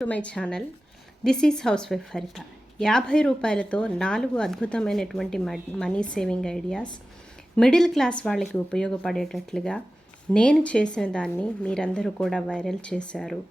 To my channel this is housewife Haritha యాభై రూపాయలతో నాలుగు అద్భుతమైనటువంటి మ- money saving ideas middle class వాళ్ళకి ఉపయోగపడేటట్లుగా నేను చేసిన దాన్ని మీరందరూ కూడా వైరల్ చేశారు.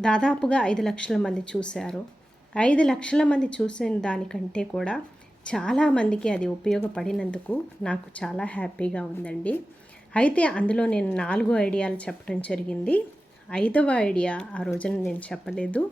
దాదాపుగా ఐదు లక్షల మంది చూశారు. ఐదు లక్షల మంది చూసిన దానికంటే కూడా చాలామందికి అది ఉపయోగపడినందుకు నాకు చాలా హ్యాపీగా ఉందండి. అయితే అందులో నేను నాలుగు ఐడియాలు చెప్పడం జరిగింది. ఐదవ ఐడియా ఆ రోజున నేను చెప్పలేదు.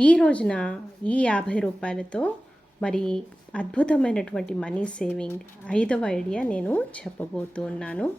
ఈ రోజున ఈ యాభై రూపాయలతో మరి అద్భుతమైనటువంటి మనీ సేవింగ్ ఐదవ ఐడియా నేను చెప్పబోతున్నాను.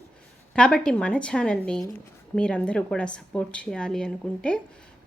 కాబట్టి మన ఛానల్ని మీరందరూ కూడా సపోర్ట్ చేయాలి అనుకుంటే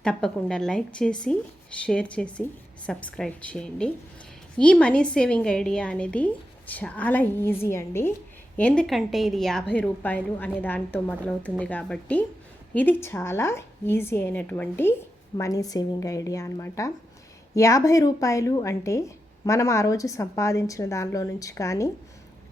తప్పకుండా లైక్ చేసి షేర్ చేసి సబ్స్క్రైబ్ చేయండి. ఈ మనీ సేవింగ్ ఐడియా అనేది చాలా ఈజీ అండి. ఎందుకంటే ఇది యాభై రూపాయలు అనే దానితో మొదలవుతుంది కాబట్టి ఇది చాలా ఈజీ అయినటువంటి మనీ సేవింగ్ ఐడియా అనమాట యాభై రూపాయలు అంటే మనం ఆ రోజు సంపాదించిన దానిలో నుంచి కానీ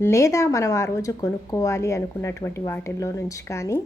లేదా మనం ఆ రోజు కొనుక్కోవాలి అనుకున్నటువంటి వాటిల్లో నుంచి కానీ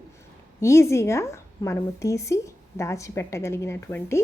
ఈజీగా మనము తీసి దాచిపెట్టగలిగినటువంటి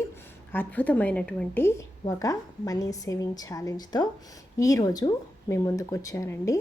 అద్భుతమైనటువంటి ఒక మనీ సేవింగ్ ఛాలెంజ్తో ఈరోజు మీ ముందుకు వచ్చానండి.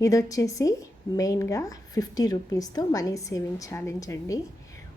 ఇది వచ్చేసి మెయిన్గా ఫిఫ్టీ రూపీస్తో మనీ సేవింగ్ ఛాలెంజ్ అండి.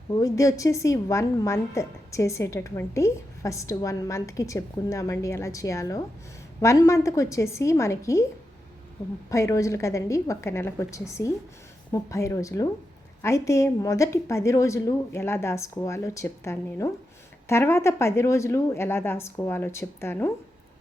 ఇది వచ్చేసి వన్ మంత్ చేసేటటువంటి ఫస్ట్ వన్ మంత్కి చెప్పుకుందామండి ఎలా చేయాలో. వన్ మంత్కి వచ్చేసి మనకి ముప్పై రోజులు కదండి ఒక్క నెలకు వచ్చేసి ముప్పై రోజులు. అయితే మొదటి పది రోజులు ఎలా దాచుకోవాలో చెప్తాను నేను. తర్వాత పది రోజులు ఎలా దాచుకోవాలో చెప్తాను.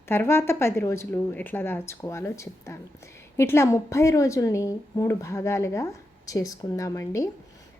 తర్వాత పది రోజులు ఎట్లా దాచుకోవాలో చెప్తాను. ఇట్లా ముప్పై రోజుల్ని మూడు భాగాలుగా చేసుకుందామండి.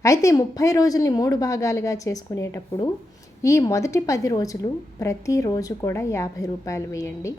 అయితే ముప్పై రోజుల్ని మూడు భాగాలుగా చేసుకునేటప్పుడు ఈ మొదటి పది రోజులు ప్రతిరోజు కూడా యాభై రూపాయలు వేయండి.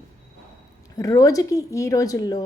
రోజుకి ఈ రోజుల్లో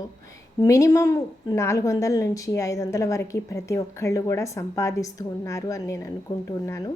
మినిమం నాలుగు వందల నుంచి ఐదు వందల వరకు ప్రతి ఒక్కళ్ళు కూడా సంపాదిస్తూ ఉన్నారు అని నేను అనుకుంటున్నాను.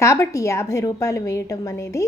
కాబట్టి యాభై రూపాయలు వేయటం అనేది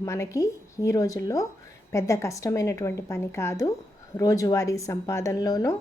మనకి ఈ రోజుల్లో పెద్ద కష్టమైనటువంటి పని కాదు. రోజువారీ సంపాదనలోనూ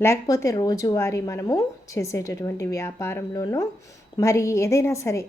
లేకపోతే రోజువారీ మనము చేసేటటువంటి వ్యాపారంలోనో మరి ఏదైనా సరే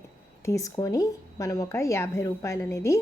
తీసుకొని మనం ఒక యాభై రూపాయలు అనేది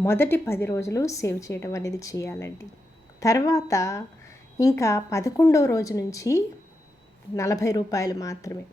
మొదటి పది రోజులు సేవ్ చేయడం అనేది చేయాలండి. తర్వాత ఇంకా పదకొండవ రోజు నుంచి నలభై రూపాయలు మాత్రమే.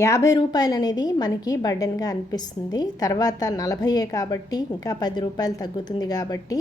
యాభై రూపాయలు అనేది మనకి బర్డెన్గా అనిపిస్తుంది. తర్వాత నలభైయే కాబట్టి ఇంకా పది రూపాయలు తగ్గుతుంది కాబట్టి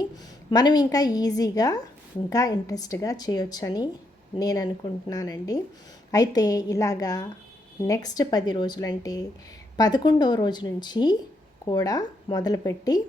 మనం ఇంకా ఈజీగా ఇంకా ఇంట్రెస్ట్గా చేయొచ్చని నేను అనుకుంటున్నానండి అయితే ఇలాగా నెక్స్ట్ పది రోజులంటే పదకొండవ రోజు నుంచి కూడా మొదలుపెట్టి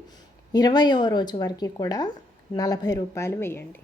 ఇరవయవ రోజు వరకు కూడా నలభై రూపాయలు వేయండి.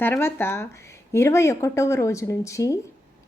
తర్వాత ఇరవై ఒకటవ రోజు నుంచి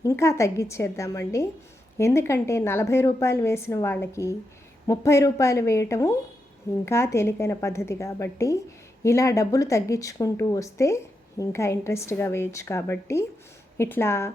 ఇంకా తగ్గించేద్దామండి. ఎందుకంటే నలభై రూపాయలు వేసిన వాళ్ళకి ముప్పై రూపాయలు వేయటము ఇంకా తేలికైన పద్ధతి కాబట్టి ఇలా డబ్బులు తగ్గించుకుంటూ వస్తే ఇంకా ఇంట్రెస్ట్గా వేయచ్చు కాబట్టి ఇట్లా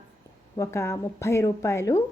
ఒక ముప్పై రూపాయలు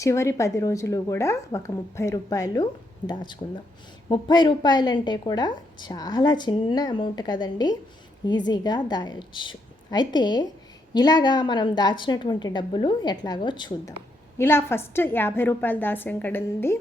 చివరి పది రోజులు కూడా ఒక ముప్పై రూపాయలు దాచుకుందాం. ముప్పై రూపాయలు అంటే కూడా చాలా చిన్న అమౌంట్ కదండి ఈజీగా దాయొచ్చు. అయితే ఇలాగా మనం దాచినటువంటి డబ్బులు ఎట్లాగో చూద్దాం. ఇలా ఫస్ట్ యాభై రూపాయలు దాచాం కదండి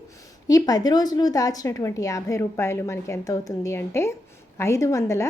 ఈ పది రోజులు దాచినటువంటి యాభై రూపాయలు మనకి ఎంత అవుతుంది అంటే ఐదు వందల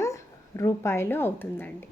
రూపాయలు అవుతుందండి.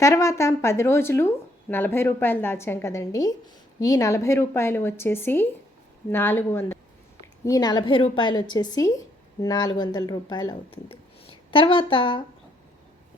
తర్వాత పది రోజులు నలభై రూపాయలు దాచాం కదండి. ఈ నలభై రూపాయలు వచ్చేసి నాలుగు వందలు. ఈ నలభై రూపాయలు వచ్చేసి నాలుగు వందల రూపాయలు అవుతుంది. తర్వాత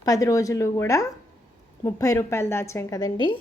పది రోజులు కూడా ముప్పై రూపాయలు దాచాం కదండి.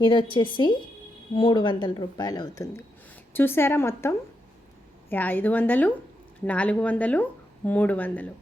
ఇది వచ్చేసి మూడు వందల రూపాయలు అవుతుంది. చూసారా మొత్తం? ఐదు వందలు నాలుగు వందలు మూడు వందలు.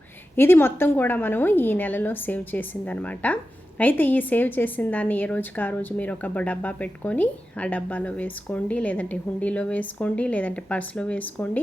ఇది మొత్తం కూడా మనం ఈ నెలలో సేవ్ చేసిందనమాట. అయితే ఈ సేవ్ చేసిన దాన్ని ఏ రోజుకి ఆ రోజు మీరు ఒక డబ్బా పెట్టుకొని ఆ డబ్బాలో వేసుకోండి లేదంటే హుండీలో వేసుకోండి లేదంటే పర్స్లో వేసుకోండి.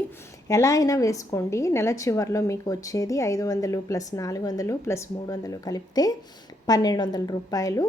ఎలా అయినా వేసుకోండి. నెల చివరిలో మీకు వచ్చేది ఐదు వందలు ప్లస్ నాలుగు వందలు ప్లస్ మూడు వందలు కలిపితే పన్నెండు వందల రూపాయలు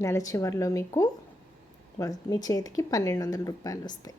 నెల చివరిలో మీకు మీ చేతికి పన్నెండు వందల రూపాయలు వస్తాయి.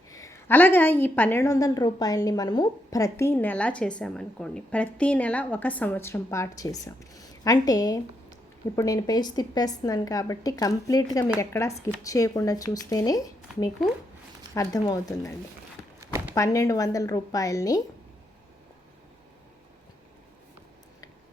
అలాగా ఈ పన్నెండు వందల రూపాయలని మనము ప్రతి నెల చేసామనుకోండి ప్రతి నెల ఒక సంవత్సరం పాటు చేసాం అంటే ఇప్పుడు నేను పేజ్ తిప్పేస్తున్నాను కాబట్టి కంప్లీట్గా మీరు ఎక్కడా స్కిప్ చేయకుండా చూస్తేనే మీకు అర్థమవుతుందండి. పన్నెండు వందల రూపాయలని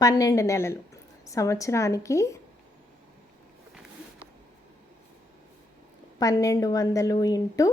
పన్నెండు నెలలు. సంవత్సరానికి పన్నెండు వందలు ఇంటూ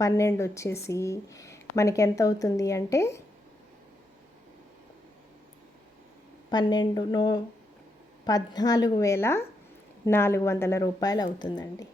పన్నెండు వచ్చేసి మనకి ఎంత అవుతుంది అంటే పన్నెండు నో పద్నాలుగు వేల నాలుగు వందల రూపాయలు అవుతుందండి.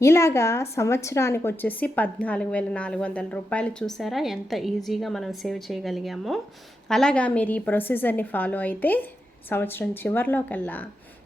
ఇలాగా సంవత్సరానికి వచ్చేసి పద్నాలుగు వేల నాలుగు వందల రూపాయలు చూసారా? ఎంత ఈజీగా మనం సేవ్ చేయగలిగామో. అలాగా మీరు ఈ ప్రొసీజర్ని ఫాలో అయితే సంవత్సరం చివరిలో కల్లా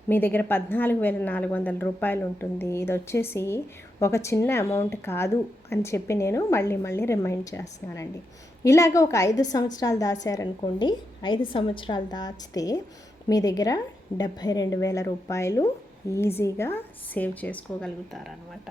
మీ దగ్గర పద్నాలుగు వేల నాలుగు వందల రూపాయలు ఉంటుంది. ఇది వచ్చేసి ఒక చిన్న అమౌంట్ కాదు అని చెప్పి నేను మళ్ళీ మళ్ళీ రిమైండ్ చేస్తున్నానండి. ఇలాగ ఒక ఐదు సంవత్సరాలు దాచారనుకోండి ఐదు సంవత్సరాలు దాచితే మీ దగ్గర డెబ్భై రెండు వేల రూపాయలు ఈజీగా సేవ్ చేసుకోగలుగుతారనమాట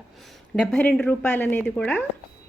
డెబ్భై రెండు రూపాయలు అనేది కూడా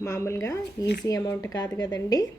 మామూలుగా ఈజీ అమౌంట్ కాదు కదండి.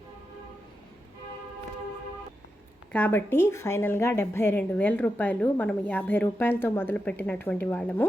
కాబట్టి ఫైనల్గా డెబ్భై రెండు వేల రూపాయలు మనం యాభై రూపాయలతో మొదలుపెట్టినటువంటి వాళ్ళము.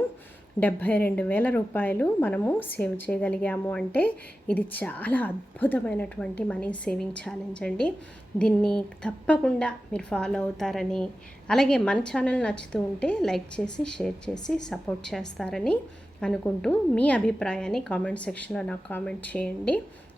డెబ్భై రెండు వేల రూపాయలు మనము సేవ్ చేయగలిగాము అంటే ఇది చాలా అద్భుతమైనటువంటి మనీ సేవింగ్ ఛాలెంజ్ అండి. దీన్ని తప్పకుండా మీరు ఫాలో అవుతారని అలాగే మన ఛానల్ నచ్చుతూ ఉంటే లైక్ చేసి షేర్ చేసి సపోర్ట్ చేస్తారని అనుకుంటూ మీ అభిప్రాయాన్ని కామెంట్ సెక్షన్లో నాకు కామెంట్ చేయండి.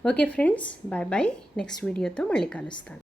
Okay friends bye bye. Next వీడియోతో మళ్ళీ కలుస్తాను.